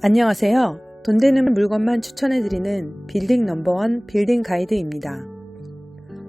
안녕하세요. 돈 되는 물건만 추천해드리는 빌딩 넘버원 빌딩 가이드입니다.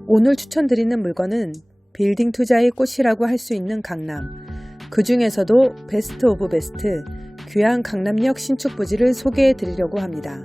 오늘 추천드리는 물건은 빌딩 투자의 꽃이라고 할 수 있는 강남. 그 중에서도 베스트 오브 베스트 귀한 강남역 신축 부지를 소개해 드리려고 합니다.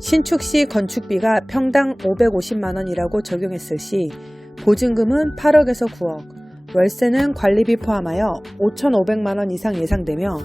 신축 시 건축비가 평당 550만원이라고 적용했을 시 보증금은 8억에서 9억, 월세는 관리비 포함하여 5,500만원 이상 예상되며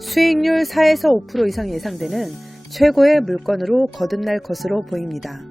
수익률 4에서 5% 이상 예상되는 최고의 물건으로 거듭날 것으로 보입니다.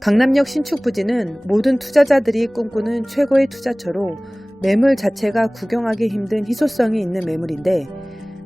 강남역 신축 부지는 모든 투자자들이 꿈꾸는 최고의 투자처로 매물 자체가 구경하기 힘든 희소성이 있는 매물인데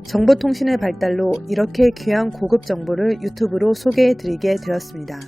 정보통신의 발달로 이렇게 귀한 고급 정보를 유튜브로 소개해 드리게 되었습니다.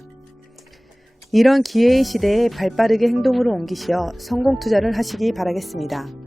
이런 기회의 시대에 발빠르게 행동으로 옮기시어 성공 투자를 하시기 바라겠습니다.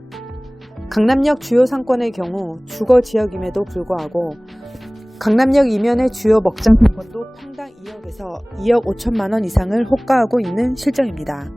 강남역 주요 상권의 경우 주거 지역임에도 불구하고 강남역 이면의 주요 먹장 상권도 평당 2억에서 2억 5천만 원 이상을 호가하고 있는 실정입니다.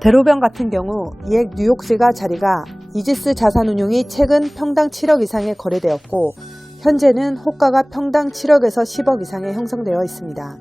대로변 같은 경우 이액 뉴욕시가 자리가 이지스 자산운용이 최근 평당 7억 이상에 거래되었고 현재는 호가가 평당 7억에서 10억 이상에 형성되어 있습니다.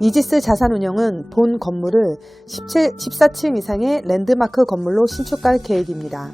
이지스 자산운용은 본 건물을 17, 14층 이상의 랜드마크 건물로 신축할 계획입니다.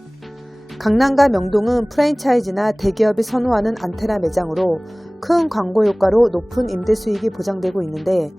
강남과 명동은 프랜차이즈나 대기업이 선호하는 안테나 매장으로 큰 광고 효과로 높은 임대 수익이 보장되고 있는데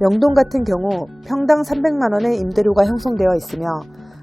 명동 같은 경우 평당 300만원의 임대료가 형성되어 있으며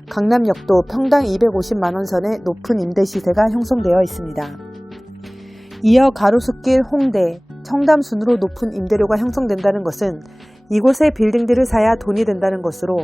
강남역도 평당 250만원 선의 높은 임대 시세가 형성되어 있습니다. 이어 가로수길, 홍대, 청담 순으로 높은 임대료가 형성된다는 것은 이곳의 빌딩들을 사야 돈이 된다는 것으로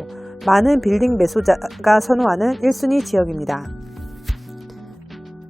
많은 빌딩 매수자가 선호하는 1순위 지역입니다.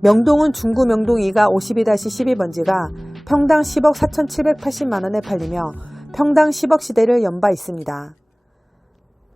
명동은 중구 명동 2가 52-12번지가 평당 10억 4,780만원에 팔리며 평당 10억 시대를 연바 있습니다.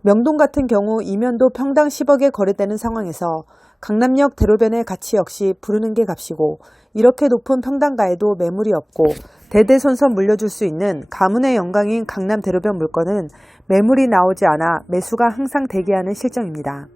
명동 같은 경우 이면도 평당 10억에 거래되는 상황에서 강남역 대로변의 가치 역시 부르는 게 값이고 이렇게 높은 평당가에도 매물이 없고 대대손손 물려줄 수 있는 가문의 영광인 강남 대로변 물건은 매물이 나오지 않아 매수가 항상 대기하는 실정입니다.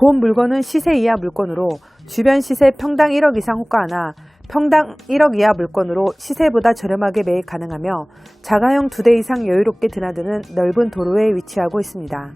본 물건은 시세 이하 물건으로 주변 시세 평당 1억 이상 호가하나 평당 1억 이하 물건으로 시세보다 저렴하게 매입 가능하며 자가용 2대 이상 여유롭게 드나드는 넓은 도로에 위치하고 있습니다.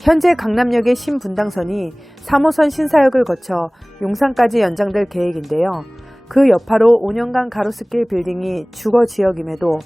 현재 강남역의 신분당선이 3호선 신사역을 거쳐 용산까지 연장될 계획인데요. 그 여파로 5년간 가로수길 빌딩이 주거 지역임에도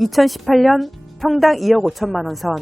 2018년 평당 2억 5천만 원 선,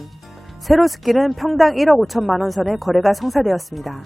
세로스길은 평당 1억 5천만 원 선의 거래가 성사되었습니다.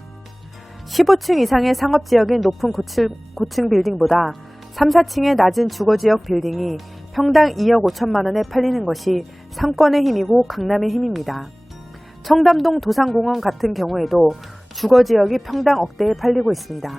15층 이상의 상업지역인 높은 고층, 고층 빌딩보다 3, 4층의 낮은 주거지역 빌딩이 평당 2억 5천만 원에 팔리는 것이 상권의 힘이고 강남의 힘입니다. 청담동 도산공원 같은 경우에도 주거지역이 평당 억대에 팔리고 있습니다.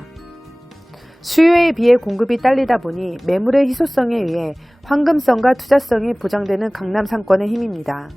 수요에 비해 공급이 딸리다 보니 매물의 희소성에 의해 황금성과 투자성이 보장되는 강남 상권의 힘입니다.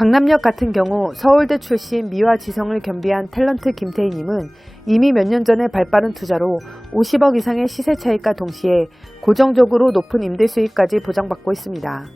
강남역 같은 경우 서울대 출신 미화 지성을 겸비한 탤런트 김태희님은 이미 몇 년 전에 발빠른 투자로 50억 이상의 시세 차익과 동시에 고정적으로 높은 임대 수익까지 보장받고 있습니다.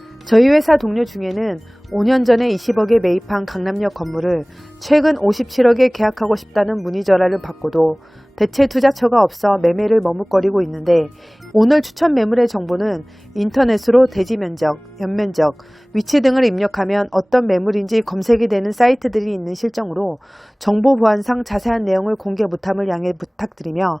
저희 회사 동료 중에는 5년 전에 20억에 매입한 강남역 건물을 최근 57억에 계약하고 싶다는 문의 전화를 받고도 대체 투자처가 없어 매매를 머뭇거리고 있는데 오늘 추천 매물의 정보는 인터넷으로 대지 면적, 연면적, 위치 등을 입력하면 어떤 매물인지 검색이 되는 사이트들이 있는 실정으로 정보 보안상 자세한 내용을 공개 못함을 양해 부탁드리며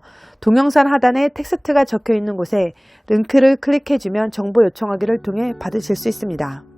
동영상 하단에 텍스트가 적혀 있는 곳에 링크를 클릭해주면 정보 요청하기를 통해 받으실 수 있습니다.